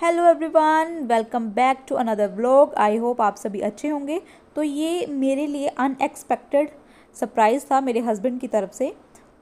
Hello everyone welcome back to another vlog I hope आप सभी अच्छे होंगे। तो ये मेरे लिए अनएक्सपेक्टेड सरप्राइज़ था मेरे हस्बैंड की तरफ़ से।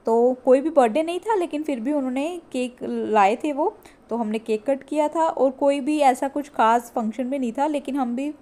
तो कोई भी बर्थडे नहीं था, लेकिन फिर भी उन्होंने केक लाए थे वो। तो हमने केक कट किया था और कोई भी ऐसा कुछ खास फ़ंक्शन भी नहीं था, लेकिन हम भी,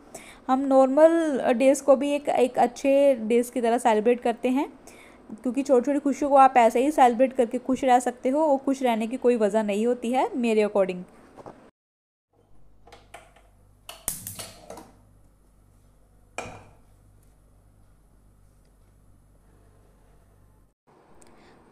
हम नॉर्मल डेज़ को भी एक एक अच्छे डेज़ की तरह सेलिब्रेट करते हैं। क्योंकि छोटी छोटी खुशियों को आप ऐसे ही सेलिब्रेट करके खुश रह सकते हो और खुश रहने की कोई वजह नहीं होती है मेरे अकॉर्डिंग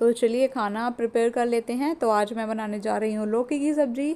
तो चलिए खाना प्रिपेयर कर लेते हैं। तो आज मैं बनाने जा रही हूँ लौकी की सब्ज़ी।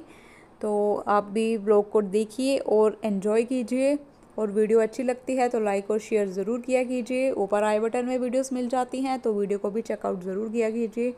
तो आप भी ब्लॉग को देखिए और एंजॉय कीजिए। और वीडियो अच्छी लगती है तो लाइक और शेयर ज़रूर किया कीजिए। ऊपर आई बटन में वीडियोस मिल जाती हैं तो वीडियो को भी चेकआउट ज़रूर किया कीजिए।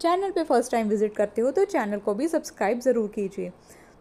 चैनल पे फ़र्स्ट टाइम विज़िट करते हो तो चैनल को भी सब्सक्राइब ज़रूर कीजिए।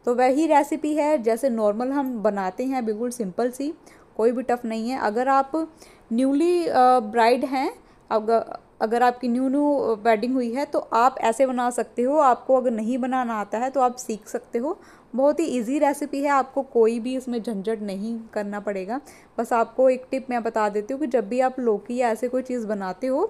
तो वही रेसिपी है, जैसे नॉर्मल हम बनाते हैं बिल्कुल सिंपल सी, कोई भी टफ़ नहीं है। अगर आप न्यूली ब्राइड हैं अगर अगर आपकी न्यू न्यू वेडिंग हुई है तो आप ऐसे बना सकते हो। आपको अगर नहीं बनाना आता है तो आप सीख सकते हो। बहुत ही इजी रेसिपी है, आपको कोई भी इसमें झंझट नहीं करना पड़ेगा। बस आपको एक टिप मैं बता देती हूँ कि जब भी आप लौकी या ऐसे कोई चीज़ बनाते हो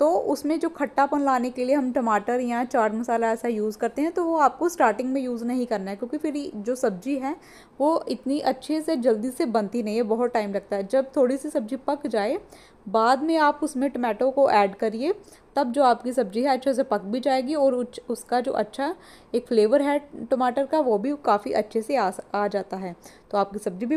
तो उसमें जो खट्टापन लाने के लिए हम टमाटर या चाट मसाला ऐसा यूज़ करते हैं तो वो आपको स्टार्टिंग में यूज़ नहीं करना है क्योंकि फिर जो सब्ज़ी है वो इतनी अच्छे से जल्दी से बनती नहीं है बहुत टाइम लगता है। जब थोड़ी सी सब्ज़ी पक जाए बाद में आप उसमें टमाटो को ऐड करिए तब जो आपकी सब्ज़ी है अच्छे से पक भी जाएगी और उच, उसका जो अच्छा एक फ्लेवर है टमाटर का वो भी काफ़ी अच्छे से आ, आ जाता है। तो आपकी सब्ज़ी भी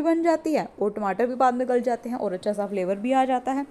बन जाती है और टमाटर भी बाद में गल जाते हैं और अच्छा सा फ्लेवर भी आ जाता है।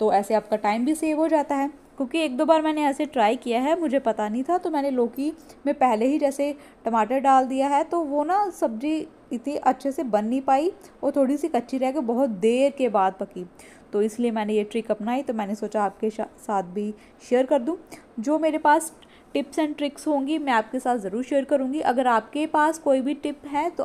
तो ऐसे आपका टाइम भी सेव हो जाता है। क्योंकि एक दो बार मैंने ऐसे ट्राई किया है, मुझे पता नहीं था तो मैंने लौकी में पहले ही जैसे टमाटर डाल दिया है तो वो ना सब्ज़ी इतनी अच्छे से बन नहीं पाई और थोड़ी सी कच्ची रह के बहुत देर के बाद पकी। तो इसलिए मैंने ये ट्रिक अपनाई तो मैंने सोचा आपके साथ भी शेयर कर दूँ। जो मेरे पास टिप्स एंड ट्रिक्स होंगी, मैं आपके साथ ज़रूर शेयर करूँगी। अगर आपके पास कोई भी टिप है तो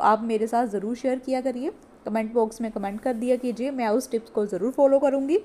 आप मेरे साथ ज़रूर शेयर किया करिए। कमेंट बॉक्स में कमेंट कर दिया कीजिए, मैं उस टिप्स को ज़रूर फॉलो करूँगी।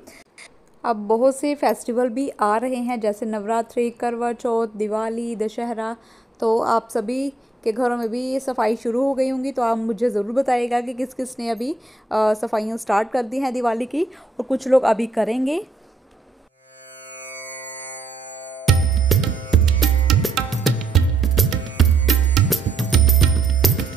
अब बहुत से फेस्टिवल भी आ रहे हैं, जैसे नवरात्रि, करवा चौथ, दिवाली, दशहरा। तो आप सभी के घरों में भी सफ़ाई शुरू हो गई होंगी तो आप मुझे ज़रूर बताइएगा कि किस किस ने अभी सफाइयाँ स्टार्ट कर दी हैं दिवाली की, और कुछ लोग अभी करेंगे।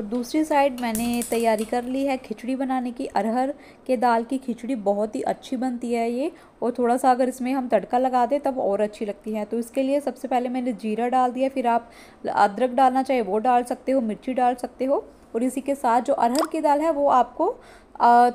और दूसरी साइड मैंने तैयारी कर ली है खिचड़ी बनाने की। अरहर के दाल की खिचड़ी बहुत ही अच्छी बनती है ये। और थोड़ा सा अगर इसमें हम तड़का लगा दें तब और अच्छी लगती है। तो इसके लिए सबसे पहले मैंने जीरा डाल दिया, फिर आप अदरक डालना चाहे वो डाल सकते हो, मिर्ची डाल सकते हो। और इसी के साथ जो अरहर की दाल है, वो आपको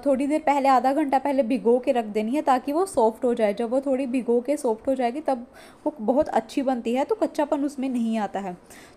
थोड़ी देर पहले, आधा घंटा पहले भिगो के रख देनी है ताकि वो सॉफ्ट हो जाए। जब वो थोड़ी भिगो के सॉफ्ट हो जाएगी, तब वो बहुत अच्छी बनती है तो कच्चापन उसमें नहीं आता है।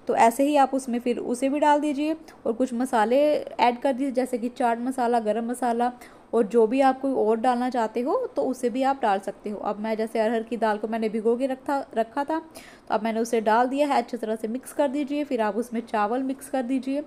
तो ऐसे ही आप उसमें फिर उसे भी डाल दीजिए और कुछ मसाले ऐड कर दीजिए, जैसे कि चाट मसाला, गरम मसाला और जो भी आप कोई और डालना चाहते हो तो उसे भी आप डाल सकते हो। अब मैं जैसे अरहर की दाल को मैंने भिगो के रखा रखा था तो अब मैंने उसे डाल दिया है, अच्छी तरह से मिक्स कर दीजिए। फिर आप उसमें चावल मिक्स कर दीजिए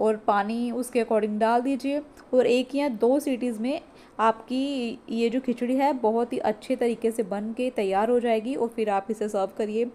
और पानी उसके अकॉर्डिंग डाल दीजिए। और एक या दो सीटीज़ में आपकी ये जो खिचड़ी है, बहुत ही अच्छे तरीके से बन के तैयार हो जाएगी और फिर आप इसे सर्व करिए।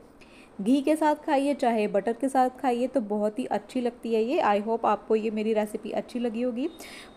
घी के साथ खाइए, चाहे बटर के साथ खाइए तो बहुत ही अच्छी लगती है ये। आई होप आपको ये मेरी रेसिपी अच्छी लगी होगी।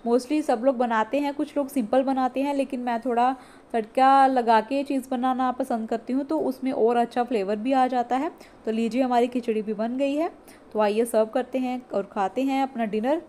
मोस्टली सब लोग बनाते हैं, कुछ लोग सिंपल बनाते हैं, लेकिन मैं थोड़ा तड़का लगा के चीज़ बनाना पसंद करती हूँ तो उसमें और अच्छा फ्लेवर भी आ जाता है। तो लीजिए, हमारी खिचड़ी भी बन गई है। तो आइए सर्व करते हैं और खाते हैं अपना डिनर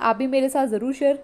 आप भी मेरे साथ ज़रूर शेयर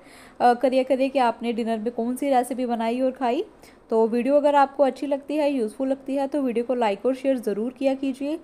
करिए करिए कि आपने डिनर में कौन सी रेसिपी बनाई और खाई। तो वीडियो अगर आपको अच्छी लगती है यूज़फुल लगती है तो वीडियो को लाइक और शेयर ज़रूर किया कीजिए।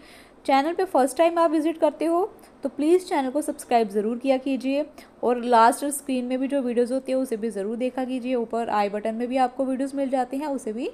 चैनल पे फ़र्स्ट टाइम आप विज़िट करते हो तो प्लीज़ चैनल को सब्सक्राइब ज़रूर किया कीजिए। और लास्ट स्क्रीन में भी जो वीडियोज़ होती है, उसे भी ज़रूर देखा कीजिए। ऊपर आई बटन में भी आपको वीडियोज़ मिल जाते हैं, उसे भी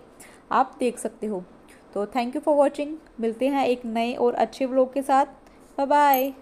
आप देख सकते हो। तो थैंक यू फॉर वॉचिंग मिलते हैं एक नए और अच्छे ब्लॉग के साथ। Bye bye.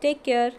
Take care.